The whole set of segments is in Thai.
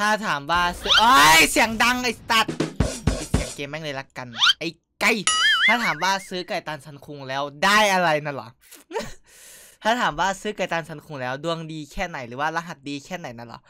ถ้าถามว่าซื้อโอ้ยเสียงดังไอ้สัตว์ปิดเสียงเกมแม่งเลยละกัน ไอ้ไก่ถ้าถามว่าซื้อไก่ตันซันคุงแล้วได้อะไรน่ะเหรอ ถ้าถามว่าซื้อไก่ตันซันคุงแล้ว ดวงดีแค่ไหนหรือว่ารหัสดีแค่ไหนน่ะเหรอ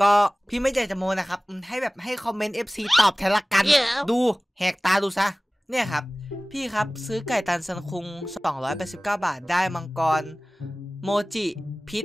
ก็พี่ไม่ใจจะโมนะครับอืมให้แบบให้คอมเมนต์ FC ตอบแทนละกัน ดูแหกตาดูซะ เนี่ยครับ พี่ครับซื้อไก่ตันซันคุง289 บาทได้มังกร โมจิพิษ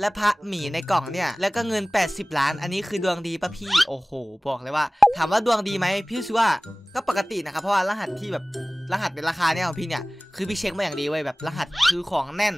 และพระหมีในกล่องเนี่ย แล้วก็เงิน 80 ล้าน อันนี้คือดวงดีปะพี่ โอ้โห บอกเลยว่า ถามว่าดวงดีไหมพี่รู้สึกว่าก็ปกตินะครับ เพราะว่ารหัสที่แบบรหัสเป็นราคาเนี่ยของพี่เนี่ย คือพี่เช็คมาอย่างดีเว้ยแบบรหัสคือของแน่น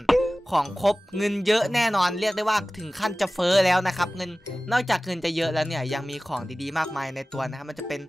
ของครบเงินเยอะแน่นอนเรียกได้ว่าถึงขั้นจะเฟ้อแล้วนะครับ เงินนอกจากเงินจะเยอะแล้วเนี่ยยังมีของดีๆมากมายในตัวนะครับมันจะเป็น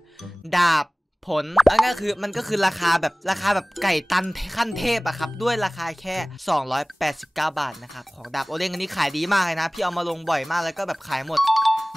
ดาบ ผลแล้วก็คือมันก็คือราคาแบบราคาแบบไก่ตันขั้นเทพอะครับ ด้วยราคาแค่ 289 บาทนะครับ ของดาบโอเด้งอันนี้ขายดีมากเลยนะ พี่เอามาลงบ่อยมากแล้วก็แบบขายหมด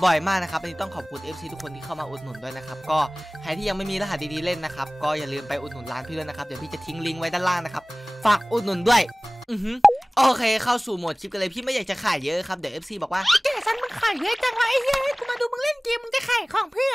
บ่อยมากนะครับอันนี้ต้องขอบคุณ FC ทุกคนที่เข้ามาอุดหนุนด้วยนะครับ ก็ใครที่ยังไม่มีรหัสดีๆเล่นนะครับ ก็อย่าลืมไปอุดหนุนร้านพี่ด้วยนะครับ เดี๋ยวพี่จะทิ้งลิงก์ไว้ด้านล่างนะครับ ฝากอุดหนุนด้วย อือหือโอเค เข้าสู่โหมดคลิปกันเลย พี่ไม่อยากจะขายเยอะครับ เดี๋ยว FC บอกว่าแกซันมึงขายเยอะจังวะไอ้เหี้ยกูมาดูมึงเล่นเกมมึงจะขายของเพื่อ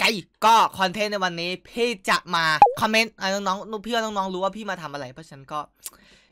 ไกลก็คอนเทนต์ในวันนี้พี่จะมาคอมเมนต์อะน้องๆพี่ว่าน้องๆรู้ว่าพี่มาทำอะไร เพราะฉะนันก็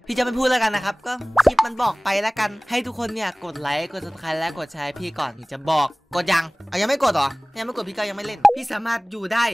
พี่จะไม่พูดแล้วกันนะครับ ก็คลิปมันบอกไปแล้วกัน ให้ทุกคนเนี่ยกดไลค์กด subscribe และกดแชร์พี่ก่อนที่จะบอกกดยังอะยังไม่กดเหรอยังไม่กดพี่ก็ยังไม่เล่น พี่สามารถอยู่ได้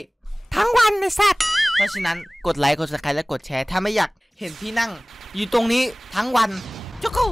ทั้งวันเลยสัตว์เพราะฉะนั้นกดไลค์กด subscribe และกดแชร์ถ้าไม่อยากเห็นพี่นั่ง อยู่ตรงนี้ทั้งวันจุกกู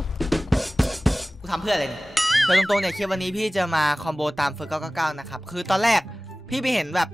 กูทำเพื่ออะไรเนี่ยคือตรงๆเนี่ยคลิปวันนี้พี่จะมา combo ตามเฟิร์ส999นะครับคือตอนแรก พี่ไปเห็นแบบ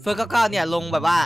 เฟิร์ส99เนี่ยลงแบบว่า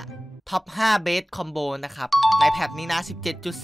top 5 best combo นะครับใน patch นี้นะ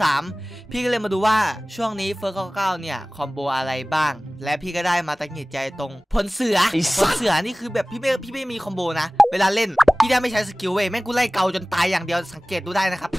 17.3 พี่ก็เลยมาดูว่าช่วงนี้เฟิร์ส99เนี่ย combo อะไรบ้าง และพี่ก็ได้มาตะหงิดใจตรงผลเสือผลเสือนี่คือแบบพี่ไม่พี่ไม่มี combo นะ เวลาเล่น พี่ได้ไม่ใช้ skill เว้ยแม่งกูไล่เกาจนตายอย่างเดียวสังเกตดูได้นะครับ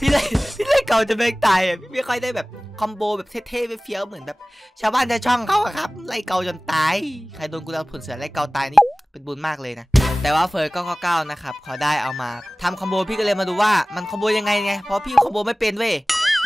พี่ไล่พี่ไล่เกาจนแม่งตายอะพี่ไม่ค่อยได้แบบcombo แบบเท่ๆเฟี้ยวๆเหมือนแบบชาวบ้านชาวช่องเขาอะครับไล่เกาจนตายใครโดนกูเอาผลเสือไล่เกาตายนี่เป็นบุญมากเลยนะ แต่ว่าเฟิร์ส999นะครับเขาได้เอามาทำ combo พี่ก็เลยมาดูว่ามัน combo ยังไงไงเพราะพี่ combo ไม่เป็นเว้ย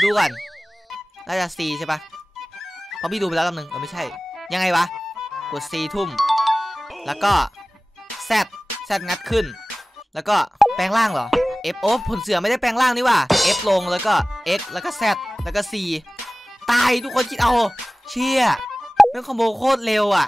ดูก่อนน่าจะ C ใช่ปะเพราะพี่ดูไปแล้วรอบนึงเออไม่ใช่ ยังไงวะ กด C ทุ่ม แล้วก็ Z Z งัดขึ้น แล้วก็แปลงร่างเหรอ F โอ้ผลเสือไม่ได้แปลงร่างนี่ว่า F ลงแล้วก็ X แล้วก็ Z แล้วก็ C ตายทุกคนคิดเอา เชี่ยเป็นคอมโบโคตรเร็วอะ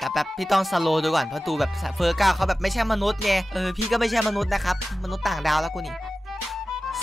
กับแบบพี่ต้องสโลดูก่อนเพราะดูแบบเฟอร์ก้าเขาแบบไม่ใช่มนุษย์ไงเออพี่ก็ไม่ใช่มนุษย์นะครับมนุษย์ต่างดาวแล้วกูนี่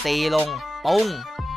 C ลงปุ้ง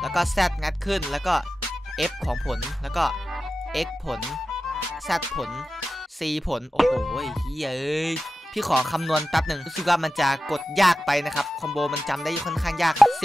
แล้วก็ Z งัดขึ้นแล้วก็ F ของผลแล้วก็ X ผล Z ผล C ผล โอ้โหเฮ้ยเอ้ยพี่ขอคำนวณแป๊บหนึ่งรู้สึกว่ามันจะกดยากไปนะครับ คอมโบมันจำได้ค่อนข้างยาก C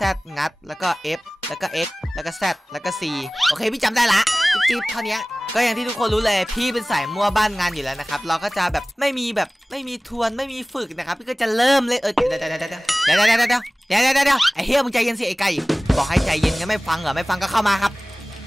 Z งัด แล้วก็ F แล้วก็ X แล้วก็ Z แล้วก็ C โอเค พี่จำได้ละ จิ๊บเท่านี้ก็อย่างที่ทุกคนรู้เลยพี่เป็นสายมั่วบ้านงานอยู่แล้วนะครับเราก็จะแบบไม่มีแบบไม่มีทวนไม่มีฝึกนะครับพี่ก็จะเริ่มเลยเออเดี๋ยวเดี๋ยวเดี๋ยวเดี๋ยวเดี๋ยวเดี๋ยวเดี๋ยวไอ้เฮียมึงใจเย็นสิไอ้ไก่บอกให้ใจเย็นก็ไม่ฟังเหรอไม่ฟังก็เข้ามาครับ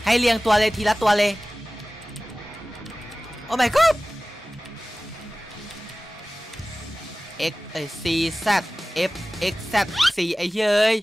ให้เรียงตัวเลยทีละตัวเลยโอ้ my god x เอ้ย c z f x z c ไอ้เฮ้ย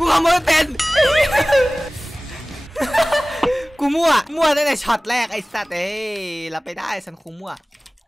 กูทำไม่เป็น กูมั่ว มั่วตั้งแต่ช็อตแรกไอ้สัตว์เอ้ยรับไปได้สันคุงมั่ว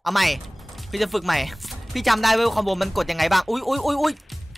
เอาใหม่ พี่จะฝึกใหม่ พี่จำได้เว้ยว่าคอมโบมันกดยังไงบ้าง อุ้ยอุ้ยอุ้ยอุ้ย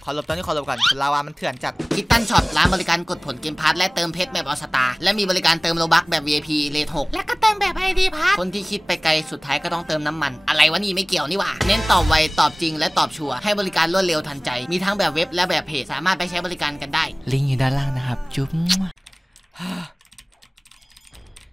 ขอหลบตอนนี้ขอหลบก่อนลาวามันเถื่อนจัดคิดตันช็อตร้านบริการกดผลเกมพาร์ทและเติมเพชรแบบออสตาและมีบริการเติมโลบักแบบ VIP เลท6แล้วก็เติมแบบไอดีพัทคนที่คิดไปไกลสุดท้ายก็ต้องเติมน้ำมัน อะไรวะนี่ไม่เกี่ยวนี่หว่าเน้นตอบไวตอบจริงและตอบชัวร์ให้บริการรวดเร็วทันใจ มีทั้งแบบเว็บและแบบเพจสามารถไปใช้บริการกันได้ ลิงก์อยู่ด้านล่างนะครับจุ๊บ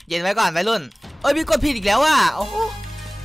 เย็นไว้ก่อนวัยรุ่นเอ้ยพี่กดผิดอีกแล้วอะโอ้โห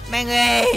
แม่งเอ้ย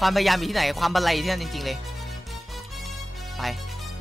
ความพยายามอยู่ที่ไหนความบันไลอยู่ที่นั่นจริง ๆ เลย ไป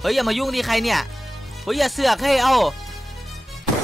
เฮ้ยอย่ามายุ่งดิใครเนี่ยเฮ้ยอย่าเสือกให้เอา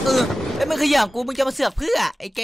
เออไอ้มันคืออย่างกูมึงจะมาเสือกเพื่อไอ้แก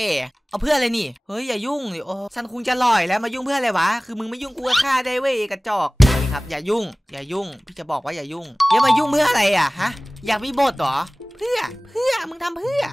เอาเพื่ออะไรนี่เฮ้ยอย่ายุ่งดิโอ้ฉันคงจะลอยแล้วมายุ่งเพื่ออะไรวะคือมึงไม่ยุ่งกูก็ฆ่าได้เว้ยกระจอกนี่ครับอย่ายุ่ง อย่ายุ่งพี่จะบอกว่าอย่ายุ่งอย่ามายุ่งเพื่ออะไรอะฮะอยากมีบทหรอเพื่อเพื่อมึงทำเพื่อ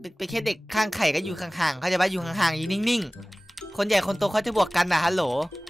เป็นเป็นแค่เด็กข้างไข่ก็อยู่ห่างๆเขาจะว่าอยู่ห่างๆอยู่นิ่งๆคนใหญ่คนโตเขาจะบวกกันนะฮัลโหล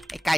ไอ้ไก่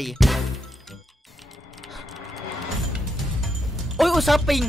เซิร์ฟปิง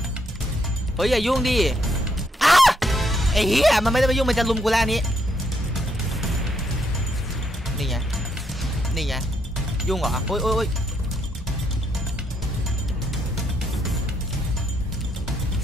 เฮ้ยอย่ายุ่งดิอ้าเออ้เหี้ยมันไม่ได้มายุ่งมันจะลุมกูแล้วนี้นี่ไงนี่ไงยุ่งเหรอโอ้ยโอ้ยโอ้ย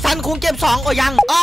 สันคุงเก็บสองโอ้ยังอ้า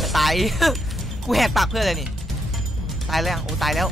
จะตายกูแหกปากเพื่ออะไรนี่ตายแล้วโอ้ตายแล้ว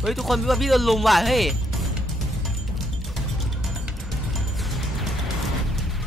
เฮ้ยทุกคนพี่ว่าพี่โดนลุมว่ะเฮ้ย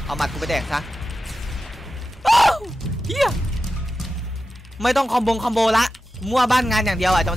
เอาหมัดกูไปแดกซะเฮียไม่ต้องคอมโบงคอมโบละ มั่วบ้านงานอย่างเดียวอะจะ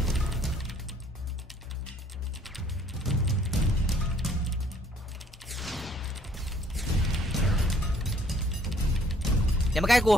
อย่ามาใกล้กู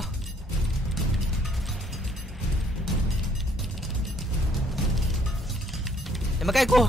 อย่ามาใกล้กู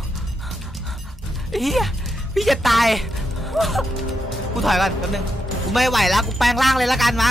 เฮียพี่จะตาย กูถอยก่อนแป๊บนึง กูไม่ไหวแล้วกูแปลงร่างเลยละกันมา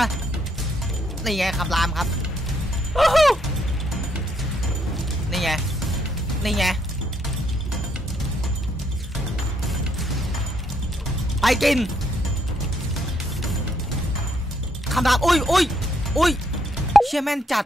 นี่ไงคำรามครับโอ้โหนี่ไงนี่ไงไปกินคำรามอุ้ยอุ้ยอุ้ยเชี่ยแม่นจัด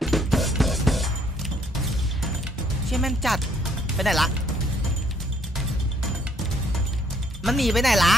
เชี่ยแม่นจัดไปไหนละมันหนีไปไหนละ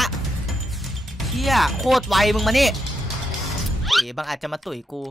เชี่ยโคตรไวมึงมานี่เอ๋บางอาจจะมาตุ๋ยกู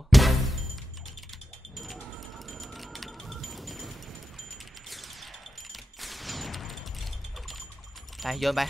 ไปโยนไป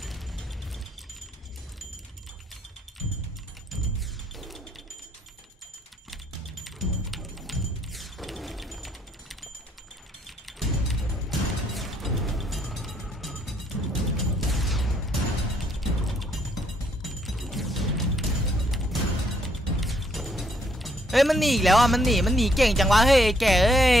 ฮ้ยมันหนีอีกแล้วอะมันหนีมันหนีเก่งจังวะเฮ้ยไอ้แกเอ้ย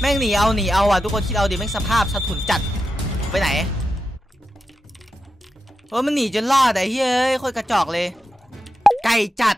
แม่งหนีเอาหนีเอาอะทุกคนคิดเอาดิแม่งสภาพสะทุนจัดไปไหนเออมันหนีจนรอดไอ้เฮ้ยเอ้ยโคตรกระจอกเลย ไก่จัด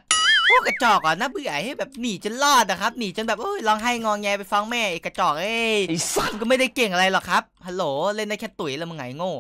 พวกกระจอกอะน่าเบื่อให้แบบหนีจนรอดนะครับหนีจนแบบเอ้ยร้องไห้งองแงไปฟังแม่ไอ้กระจอกเอ้ยไอ้สัตว์ก็ไม่ได้เก่งอะไรหรอกครับฮัลโหลเล่นได้แค่ตุ๋ยแล้วมึงไงโง่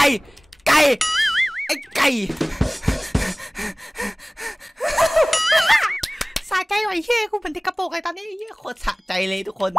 ตายไก่ไอ้ไก่สะใจว่ะไอ้เหี้ยกูเป็นติกระโปงไอ้ตอนนี้เหี้ยโคตรสะใจเลยทุกคน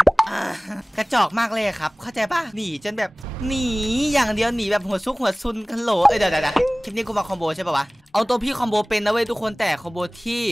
กระจอกมากเลยครับ เข้าใจป่ะหนีจนแบบหนีอย่างเดียวหนีแบบหัวซุกหัวซุนกันโหลเอ้ยเดี๋ยวเดี๋ยวเดี๋ยวคลิปนี้กูมาคอมโบใช่ป่ะวะเอาตัวพี่คอมโบเป็นนะเว้ยทุกคนแต่คอมโบที่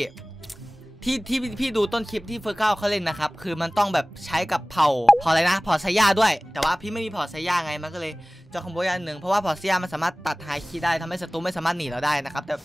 ที่ที่พี่ดูต้นคลิปที่เฟอร์เก้าเขาเล่นนะครับ คือมันต้องแบบใช้กับเผ่าเผ่าอะไรนะเผ่าไซย่าด้วย แต่ว่าพี่ไม่มีเผ่าไซย่าไงมันก็เลยจะคอมโบยากหนึ่งเพราะว่าเผ่าไซย่ามันสามารถตัดฮาคิได้ทำให้ศัตรูไม่สามารถหนีเราได้นะครับ แต่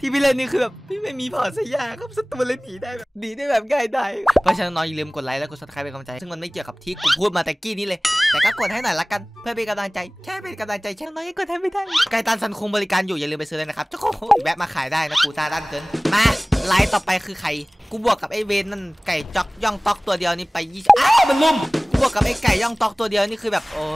ที่พี่เล่นนี่คือแบบพี่ไม่มีเผ่าไซย่าครับศัตรูเลยหนีได้แบบหนีได้แบบง่ายได้เพราะฉะนั้นน้องอย่าลืมกดไลค์และกด subscribe เป็นกำลังใจซึ่งมันไม่เกี่ยวกับที่กูพูดมาแต่กี้นี้เลยแต่ก็กดให้หน่อยละกันเพื่อเป็นกำลังใจแค่เป็นกำลังใจแค่น้อยก็กดให้ไม่ได้ไกตันซันคงบริการอยู่อย่าลืมไปซื้อเลยนะครับเจ้าของแวะมาขายได้นะกูตาด้านเกินมา ไลน์ต่อไปคือใคร กูบวกกับไอ้เวนนั่นไก่จอกย่องตอกตัวเดียวนี่ไปยี่อ้าวมันลุ่มกูบวกกับไอ้ไก่ย่องตอกตัวเดียวนี่คือแบบโอ้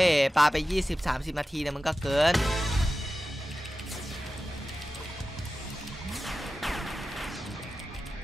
ยปาไป 20-30 นาทีเนี่ยมันก็เกิน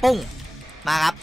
ปุ้งมาครับ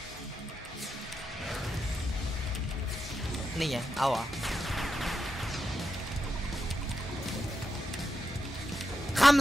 นี่ไงเอาเหรอข้าม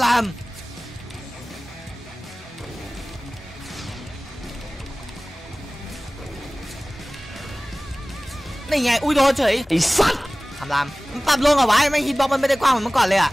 นี่ไง อุ้ยโดนเฉยไอ้สัตว์คำรามมันปรับลงเหรอวะไม่ฮิตบ็อกมันไม่ได้กว้างเหมือนเมื่อก่อนเลยอะ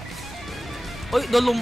เฮ้ยโดนลุม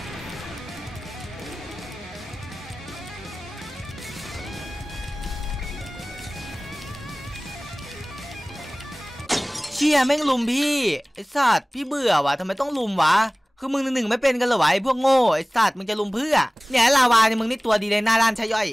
เชี่ยแม่งลุมพี่ไอ้สัตว์พี่เบื่อวะทำไมต้องลุมวะคือมึงหนึ่งๆไม่เป็นกันเหรอวะไอ้พวกโง่ไอ้สัตว์มึงจะลุมเพื่อเนี่ยลาวาเนี่ยมึงนี่ตัวดีเลยหน้าด้านใช่ย่อย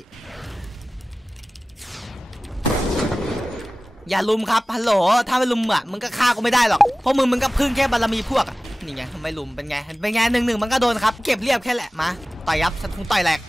อย่าลุมครับฮัลโหลถ้าไม่ลุมอะมึงก็ฆ่ากูไม่ได้หรอกเพราะมึงมึงก็พึ่งแค่บารมีพวกนี่ไงไม่ลุมเป็นไงเป็นไงหนึ่งหนึ่งมันก็โดนครับเก็บเรียบแค่แหละมาต่อยยับสัตว์คงต่อยแหลก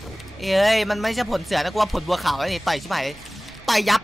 เอ้ยมันไม่ใช่ผลเสือนะกูว่าผลบัวขาวไอ้นี่ต่อยชิบหายต่อยยับ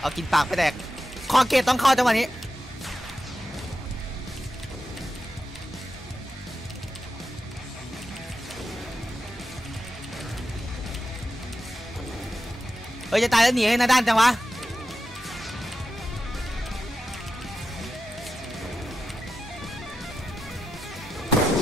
เอากินปากไปแดกคอเกตต้องเข้าจังหวะนี้ อ้ยจะตายแล้วหนีให้นาด้านจังวะ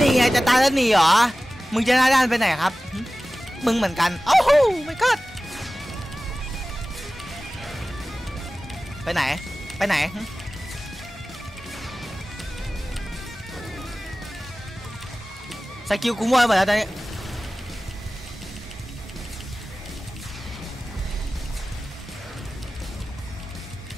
นี่ไงจะตายแล้วหนีเหรอ มึงจะหน้าด้านไปไหนครับ มึงเหมือนกันโอ้โหไม่ก็ไปไหน ไปไหน สกิลกูมั่วหมดแล้วตอนนี้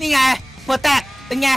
นี่ไงหัวแตกเป็นไง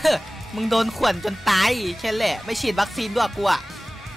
เฮ้มึงโดนข่วนจนตายแค่แหละ ไม่ฉีดวัคซีนด้วยกูอะ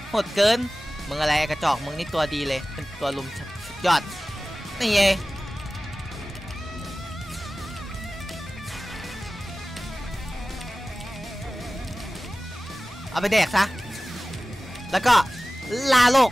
โหดเกิน มึงอะไรกระจอกมึงนี่ตัวดีเลยเป็นตัวลุมสุดยอด นี่ไงเอาไปแดกซะ แล้วก็ลาโลก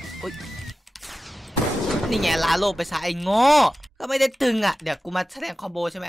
นี่ไงลาโลกไปซะไอ้โง่ ก็ไม่ได้ตึงอะ เดี๋ยวกูมาแสดงคอมโบใช่ไหม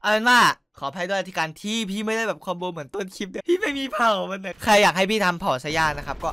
เอาเป็นว่า ขออภัยด้วยที่การที่พี่ไม่ได้แบบคอมโบเหมือนต้นคลิปเนี่ยพี่ไม่มีเผามันเนี่ยใครอยากให้พี่ทำเผาสยานะครับก็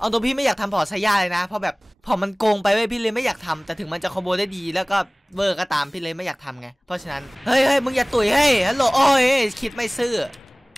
เอาตัวพี่ไม่อยากทำเผาสยาเลยนะ เพราะแบบผามันโกงไปเว้ยพี่เลยไม่อยากทำแต่ถึงมันจะคอมโบได้ดีแล้วก็เวอร์ก็ตามพี่เลยไม่อยากทำไงเพราะฉะนั้นเฮ้ยเฮ้ยมึงอย่าตุ๋ยเฮ้ยฮัลโหลโอ้ยคิดไม่ซื่อ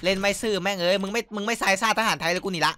เล่นไม่ซื่อแม่งเอ้ยมึงไม่มึงไม่สายซาทหารไทยเลยกูหนีละ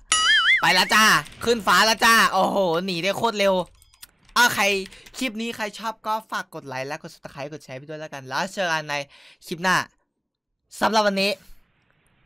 ไปละจ้าขึ้นฟ้าละจ้าโอ้โหหนีได้โคตรเร็วอ้าใครคลิปนี้ใครชอบก็ฝากกดไลค์และกด subscribe กดแชร์ไปด้วยแล้วกันแล้วเจอกันในคลิปหน้า สำหรับวันนี้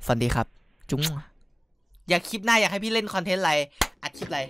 ฝันดีครับ จุ๊งอยากคลิปหน้าอยากให้พี่เล่นคอนเทนต์อะไรอัดคลิปอะไร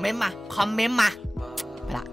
เม้มมา คอมเมนต์มา ไปละ